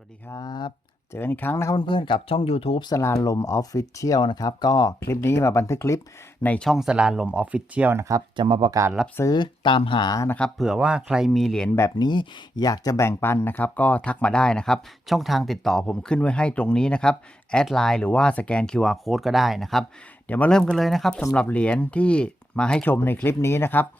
สวัสดีครับ เจอกันอีกครั้งนะครับเพื่อนๆกับช่อง YouTube สลาลมออฟฟิเชียลนะครับ ก็คลิปนี้มาบันทึกคลิปในช่องสลาลมออฟฟิเชียลนะครับ จะมาประกาศรับซื้อตามหานะครับ เผื่อว่าใครมีเหรียญแบบนี้อยากจะแบ่งปันนะครับ ก็ทักมาได้นะครับ ช่องทางติดต่อผมขึ้นไว้ให้ตรงนี้นะครับแอดไลน์หรือว่าสแกน QR Code ก็ได้นะครับ เดี๋ยวมาเริ่มกันเลยนะครับสำหรับเหรียญที่มาให้ชมในคลิปนี้นะครับ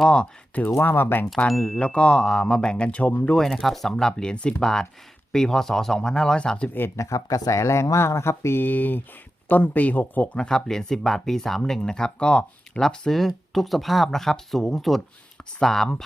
ก็ถือว่ามาแบ่งปันแล้วก็มาแบ่งกันชมด้วยนะครับสำหรับเหรียญ10 บาท ปีพศ 2531 นะครับ กระแสแรงมากนะครับ ปีต้นปี 66 นะครับ เหรียญ 10 บาทปี 31 นะครับ ก็รับซื้อทุกสภาพนะครับ สูงสุด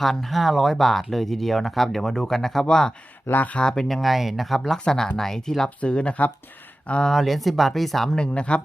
3,500 บาทเลยทีเดียวนะครับ เดี๋ยวมาดูกันนะครับว่าราคาเป็นยังไงนะครับ ลักษณะไหนที่รับซื้อนะครับเหรียญ 10 บาทปี 31 นะครับ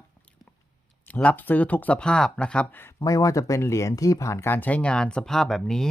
รับซื้อทุกสภาพนะครับ ไม่ว่าจะเป็นเหรียญที่ผ่านการใช้งานสภาพแบบนี้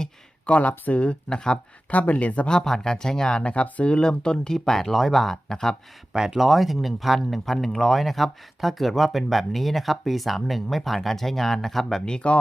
ก็รับซื้อนะครับ ถ้าเป็นเหรียญสภาพผ่านการใช้งานนะครับ ซื้อเริ่มต้นที่ 800 บาทนะครับ800 ถึง 1,000 1,100 นะครับ ถ้าเกิดว่าเป็นแบบนี้นะครับปี 31 ไม่ผ่านการใช้งานนะครับ แบบนี้ก็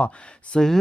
ซื้อ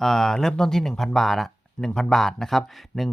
เอเริ่มต้นที่ 1,000 บาทอะ1,000 บาทนะครับ1,000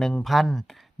1,000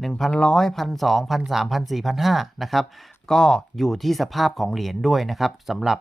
1,100 1,200 1,300 1,400นะครับ ก็อยู่ที่สภาพของเหรียญด้วยนะครับสำหรับ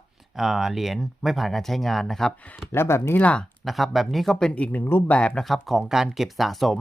เหรียญไม่ผ่านการใช้งานนะครับ แล้วแบบนี้ล่ะนะครับ แบบนี้ก็เป็นอีกหนึ่งรูปแบบนะครับของการเก็บสะสม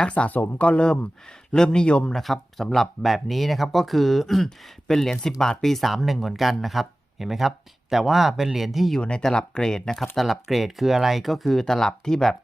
นักสะสมก็เริ่มเริ่มนิยมนะครับสำหรับแบบนี้นะครับก็คือเป็นเหรียญ10 บาทปี 31 เหมือนกันนะครับเห็นไหมครับ แต่ว่าเป็นเหรียญที่อยู่ในตลับเกรดนะครับ ตลับเกรดคืออะไรก็คือตลับที่แบบ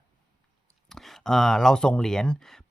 เเราส่งเหรียญ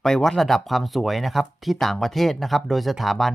ไปวัดระดับความสวยนะครับที่ต่างประเทศนะครับโดยสถาบัน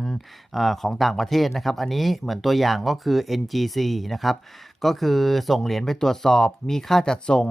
อของต่างประเทศนะครับ อันนี้เหมือนตัวอย่างก็คือ NGC นะครับก็คือส่งเหรียญไปตรวจสอบ มีค่าจัดส่ง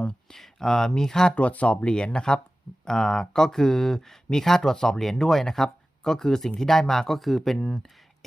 มีค่าตรวจสอบเหรียญนะครับก็คือมีค่าตรวจสอบเหรียญด้วยนะครับ ก็คือสิ่งที่ได้มาก็คือเป็น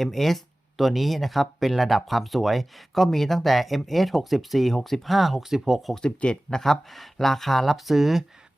MS ตัวนี้นะครับเป็นระดับความสวย ก็มีตั้งแต่ MS 64 65 66 67 นะครับ ราคารับซื้อ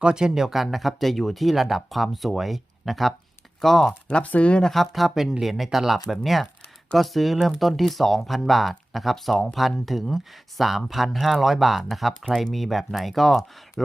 ก็เช่นเดียวกันนะครับ จะอยู่ที่ระดับความสวยนะครับ ก็รับซื้อนะครับ ถ้าเป็นเหรียญในตลับแบบเนี้ยก็ซื้อเริ่มต้นที่ 2,000 บาทนะครับ2,000 ถึง 3,500 บาทนะครับ ใครมีแบบไหนก็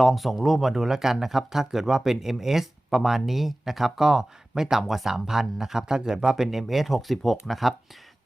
ลองส่งรูปมาดูแล้วกันนะครับ ถ้าเกิดว่าเป็น MS ประมาณนี้นะครับ ก็ไม่ต่ำกว่า 3,000 นะครับ ถ้าเกิดว่าเป็น MS 66 นะครับ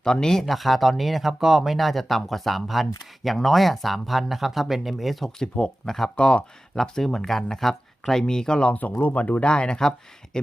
ตอนนี้ราคาตอนนี้นะครับก็ไม่น่าจะต่ำกว่า 3,000 อย่างน้อยอะ3,000นะครับถ้าเป็น MS 66 นะครับก็รับซื้อเหมือนกันนะครับ ใครมีก็ลองส่งรูปมาดูได้นะครับ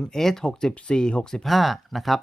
MS 64 65 นะครับ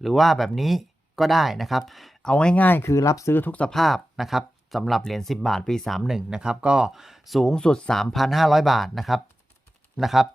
หรือว่าแบบนี้ก็ได้นะครับ เอาง่ายๆคือรับซื้อทุกสภาพนะครับสำหรับเหรียญ10 บาทปี 31 นะครับ ก็สูงสุด 3,500 บาทนะครับนะครับ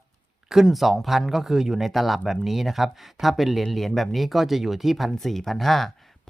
ขึ้น 2,000 ก็คืออยู่ในตลับแบบนี้นะครับ ถ้าเป็นเหรียญเหรียญแบบนี้ก็จะอยู่ที่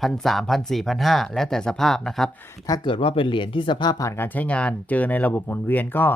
1,400 1,500 1,300 1,400 1,500แล้วแต่สภาพนะครับ ถ้าเกิดว่าเป็นเหรียญที่สภาพผ่านการใช้งาน เจอในระบบหมุนเวียนก็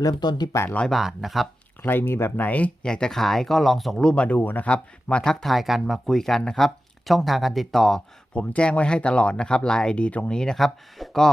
เริ่มต้นที่ 800 บาทนะครับ ใครมีแบบไหนอยากจะขายก็ลองส่งรูปมาดูนะครับ มาทักทายกันมาคุยกันนะครับ ช่องทางการติดต่อ ผมแจ้งไว้ให้ตลอดนะครับ Line ID ตรงนี้นะครับ ก็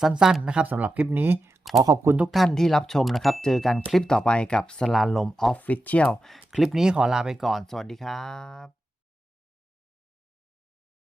สั้นๆนะครับสำหรับคลิปนี้ขอขอบคุณทุกท่านที่รับชมนะครับ เจอกันคลิปต่อไปกับสลาลมออฟฟิเชียลคลิปนี้ขอลาไปก่อน สวัสดีครับ